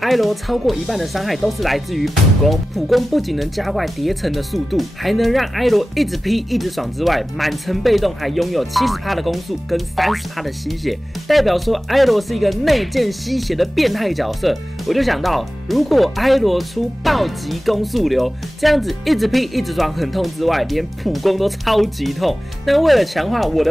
埃罗超过一半的伤害都是来自于普攻。普攻不仅能加快叠层的速度，还能让埃罗一直劈一直爽之外，满层被动还拥有七十趴的攻速跟三十趴的吸血，代表说埃罗是一个内建吸血的变态角色。我就想到，如果埃罗出暴击攻速流，这样子一直劈一直爽很痛之外，连普攻都超级痛。那为了强化我的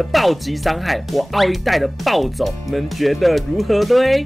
暴击伤害，我奥义带的暴走，你们觉得如何对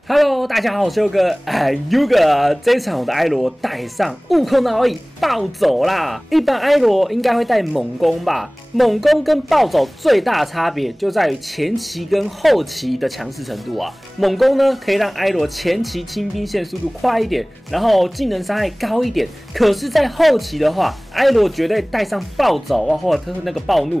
？Hello，大家好，我是优哥。哎，y o g a 这一场我的埃罗带上悟空的奥义暴走啦。一般埃罗应该会带猛攻吧？猛攻跟暴走最大差别就在于前期跟后期的强势程度啊。猛攻呢可以让埃罗前期清兵线速度快一点，然后技能伤害高一点。可是，在后期的话，埃罗绝对带上暴走啊，或者他是那个暴怒。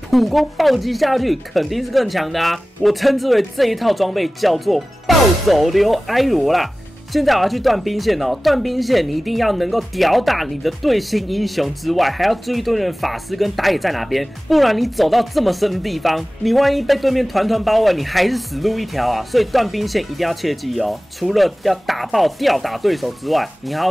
普攻暴击下去肯定是更强的啊！我称之为这一套装备叫做暴走流埃罗啦。现在我要去断兵线哦，断兵线你一定要能够吊打你的对线英雄之外，还要注意对面法师跟打野在哪边，不然你走到这么深的地方，你万一被对面团团包围，你还是死路一条啊！所以断兵线一定要切记哦，除了要打爆吊打对手之外，你还要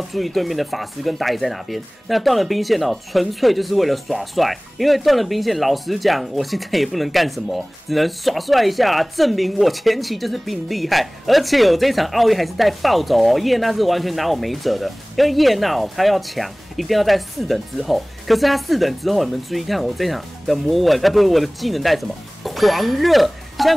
注意对面的法师跟打野在哪边。那断了兵线哦，纯粹就是为了耍帅，因为断了兵线，老实讲，我现在也不能干什么，只能耍帅一下，证明我前期就是比你厉害，而且我这场奥运还是带爆。走哦，叶娜是完全拿我没辙的，因为叶娜哦，她要强，一定要在四等之后。可是她四等之后，你们注意看我这场的魔纹，哎，不是我的技能带什么？狂热，现在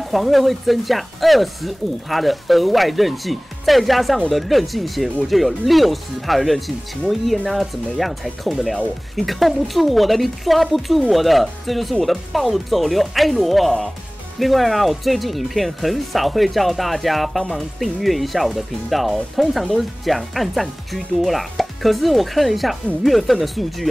狂热会增加二十五趴的额外韧性，再加上我的韧性鞋，我就有六十趴的韧性。请问叶娜怎么样才控得了我？你控不住我的，你抓不住我的，这就是我的暴走流埃罗。另外啊，我最近影片很少会叫大家帮忙订阅一下我的频道，通常都是讲暗赞居多啦。可是我看了一下五月份的数据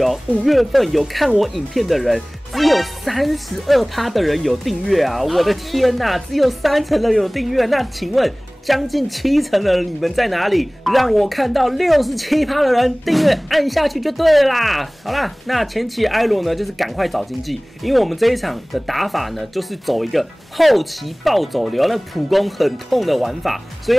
哦，五月份有看我影片的人只有三十二趴的人有订阅啊！我的天呐，只有三成的有订阅，那请问？将近七成的你们在哪里？让我看到六十七趴的人订阅按下去就对啦。好啦，那前期埃罗呢，就是赶快找经济，因为我们这一场的打法呢，就是走一个后期暴走流，那普攻很痛的玩法，所以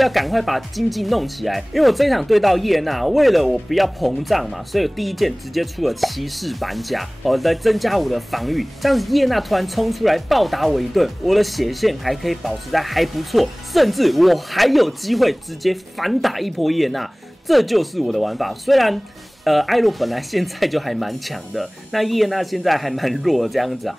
要赶快把经济弄起来。因为我这一场对到叶娜，为了我不要膨胀嘛，所以第一件直接出了骑士板甲，哦，来增加我的防御。这样子叶娜突然冲出来暴打我一顿，我的血线还可以保持在还不错，甚至我。还有机会直接反打一波叶娜，这就是我的玩法。虽然，呃，艾罗本来现在就还蛮强的，那叶娜现在还蛮弱这样子啊，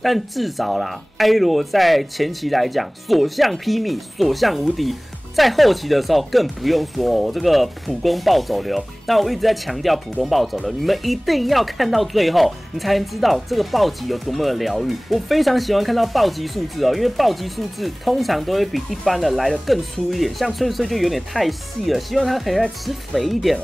但至少啦，艾罗在前期来讲，所向披靡，所向无敌。在后期的时候更不用说，我这个普攻暴走流。那我一直在强调普攻暴走流，你们一定要看到最后，你才能知道这个暴击有多么的疗愈。我非常喜欢看到暴击数字哦，因为暴击数字通常都会比一般的来的更粗一点，像脆脆就有点太细了，希望它可以再吃肥一点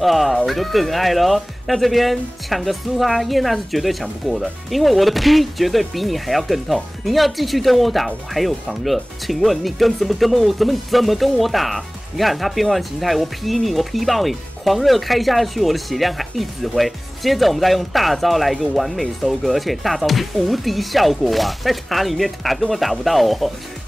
啊，我就更爱了。那这边抢个苏哈叶娜是绝对抢不过的，因为我的 P 绝对比你还要更痛。你要继续跟我打，我还有狂热，请问你跟怎么跟我怎么怎么跟我打？大，你看它变换形态，我劈你，我劈爆你，狂热开下去，我的血量还一直回。接着我们再用大招来一个完美收割，而且大招是无敌效果啊，在塔里面塔根本打不到哦，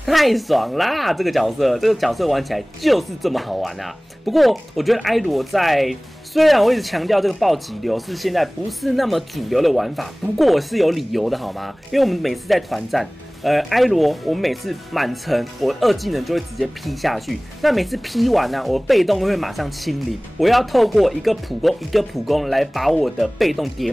太爽啦！这个角色，这个角色玩起来就是这么好玩啊。不过我觉得埃罗在，虽然我一直强调这个暴击流是现在不是那么主流的玩法，不过我是有理由的好吗？因为我们每次在团战。呃，埃罗，我每次满层，我二技能就会直接劈下去。那每次劈完呢，我被动会马上清零。我要透过一个普攻，一个普攻来把我的被动叠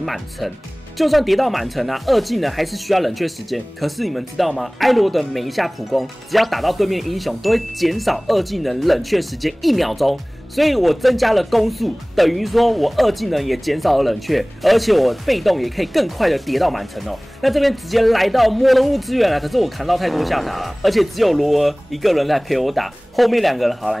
满层。就算叠到满层啊，二技能还是需要冷却时间。可是你们知道吗？埃罗的每一下普攻，只要打到对面英雄，都会减少二技能冷却时间一秒钟。所以我增加了攻速，等于说我二技能也减少了冷却，而且我被动也可以更快的叠到满层哦。那这边直接来到魔龙路支援了，可是我扛到太多下塔了，而且只有罗尔一个人来陪我打，后面两个人好了，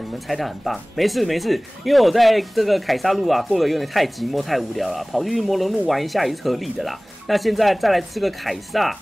你们猜他很棒，没事没事，因为我在这个凯撒路啊过得有点太寂寞太无聊了，跑去魔龙路玩一下也是合理的啦。那现在再来吃个凯撒。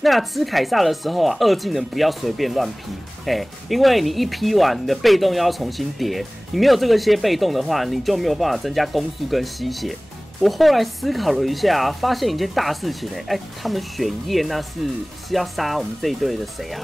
那吃凯撒的时候啊，二技能不要随便乱劈，嘿，因为你一劈完，你的被动要重新叠，你没有这个些被动的话，你就没有办法增加攻速跟吸血。我后来思考了一下，发现一件大事情哎，哎，他们选叶娜是是要杀我们这一队的谁啊？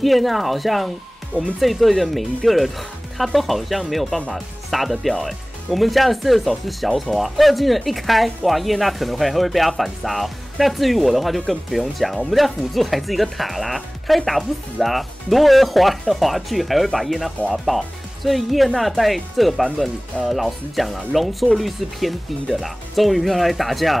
叶娜好像我们这一队的每一个人，他都好像没有办法杀得掉哎。我们家的射手是小丑啊，二技能一开，哇，叶娜可能会会被他反杀哦。那至于我的话就更不用讲，我们家辅助还是一个塔啦，他也打不死啊，罗尔滑来滑去还会把叶娜滑爆。所以叶娜在这个版本，呃，老实讲啦，容错率是偏低的啦。终于要来打架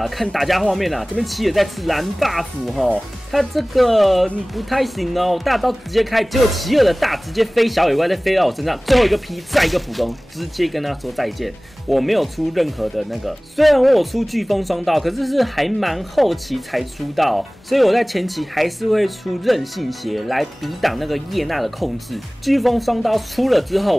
了，看打架画面啊，这边奇野在吃蓝 buff 哈，他这个你不太行哦，大招直接开，结果奇野的大直接飞小野怪，再飞到我身上，最后一个 P 再一个普攻，直接跟他说再见。我没有出任何的那个，虽然我有出飓风双刀，可是是还蛮后期才出到，所以我在前期还是会出韧性鞋来抵挡那个叶娜的控制。飓风双刀出了之后，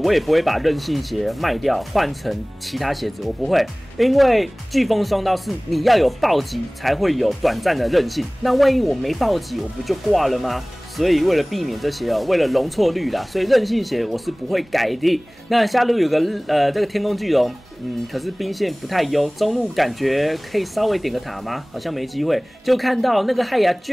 我也不会把韧性鞋卖掉换成其他鞋子，我不会，因为飓风双刀是你要有暴击才会有短暂的韧性，那万一我没暴击，我不就挂了吗？所以为了避免这些哦，为了容错率啦，所以韧性鞋我是不会改的。那下路有个呃这个天空巨龙，嗯，可是兵线不太优，中路感觉可以稍微点个塔吗？好像没机会。就看到那个海牙居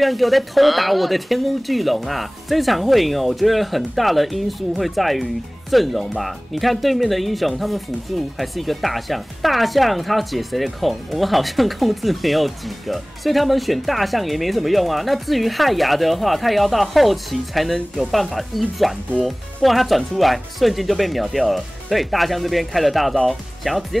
然给我在偷打我的天空巨龙啊！这场会赢哦，我觉得很大的因素会在于。阵容吧，你看对面的英雄，他们辅助还是一个大象，大象他要解谁的控？我们好像控制没有几个，所以他们选大象也没什么用啊。那至于害牙的话，他也要到后期才能有办法一转多，不然他转出来瞬间就被秒掉了。所以大象这边开了大招，想要直接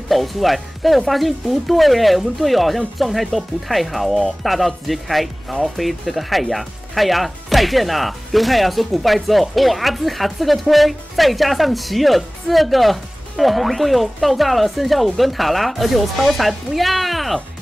抖出来，但我发现不对哎，我们队友好像状态都不太好哦。大招直接开，然后飞这个害牙。泰牙再见啦！跟泰牙说 goodbye 之后，哇，阿兹卡这个推，再加上奇尔这个，哇，我们队友爆炸了，剩下我跟塔拉，而且我超残，不要！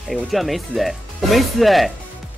哎，我居然没死哎，我没死哎，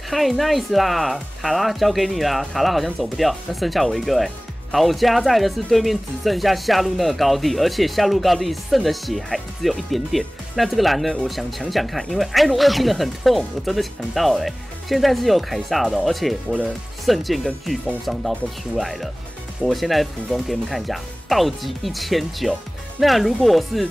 太 nice 啦！塔拉交给你啦，塔拉好像走不掉，那剩下我一个哎。好加在的是对面只剩下下路那个高地，而且下路高地剩的血还只有一点点。那这个蓝呢，我想抢抢看，因为埃罗二技能很痛，我真的抢到欸。现在是有凯撒的，而且我的圣剑跟飓风双刀都出来了。我现在普攻给你们看一下，暴击一千九。那如果是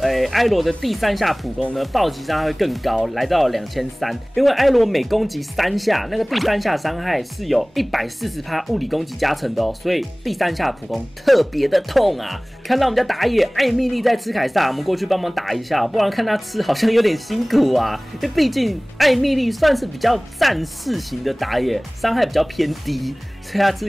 诶埃罗的第三下普攻呢，暴击伤害会更高，来到两千三。因为埃罗每攻击三下，那个第三下伤害是有一百四十趴物理攻击加成的哦，所以第三下普攻特别的痛啊！看到我们家打野艾米丽在吃凯撒，我们过去帮忙打一下，不然看他吃好像有点辛苦啊。因为毕竟艾米丽算是比较战士型的打野，伤害比较偏低。所以他吃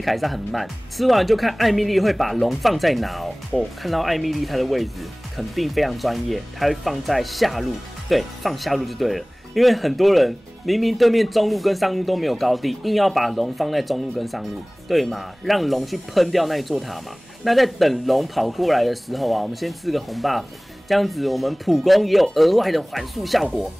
凯撒很慢，吃完就看艾米丽会把龙放在哪哦。哦，看到艾米丽她的位置肯定非常专业，她会放在下路，对，放下路就对了。因为很多人明明对面中路跟上路都没有高地，硬要把龙放在中路跟上路，对嘛？让龙去喷掉那一座塔嘛。那在等龙跑过来的时候啊，我们先吃个红 buff，这样子我们普攻也有额外的缓速效果。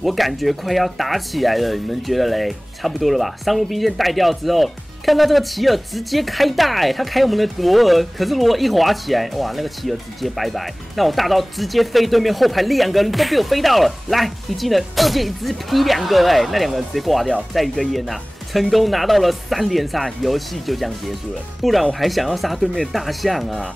我感觉快要打起来了，你们觉得嘞？差不多了吧？上路兵线带掉之后。看到这个奇尔直接开大哎，他开我们的罗尔，可是罗尔一滑起来，哇，那个奇尔直接拜拜。那我大招直接飞对面后排两个人都被我飞到了，来一技能二阶直接劈两个哎，那两个人直接挂掉，再一个烟呐，成功拿到了三连杀，游戏就这样结束了。不然我还想要杀对面的大象啊，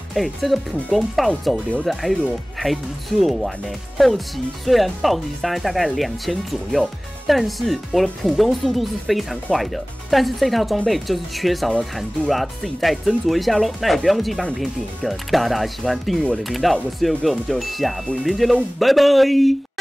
哎，这个普攻暴走流的埃罗还不错玩呢。后期虽然暴击伤害大概两千左右。但是我的普攻速度是非常快的，但是这套装备就是缺少了坦度啦，自己再斟酌一下喽。那也不要忘记帮影片点一个大大的喜欢，订阅我的频道。我是六哥，我们就下部影片见喽，拜拜。